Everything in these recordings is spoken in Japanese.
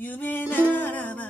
夢ならば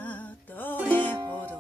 どれほど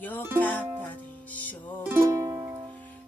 よかったでしょう。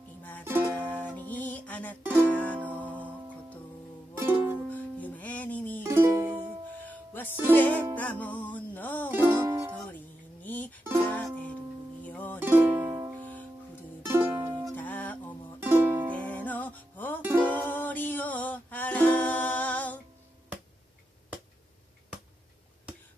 未だにあなたのことを夢に見る。忘れたものを取りに帰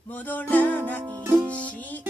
戻らないし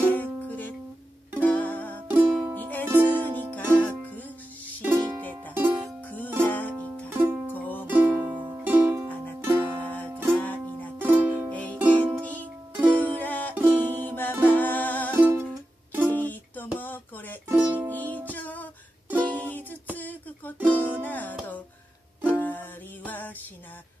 しない。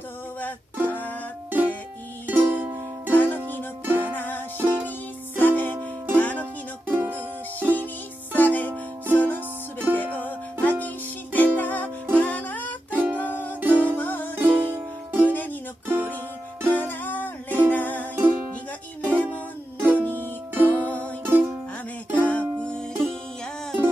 とは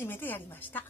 初めてやりました。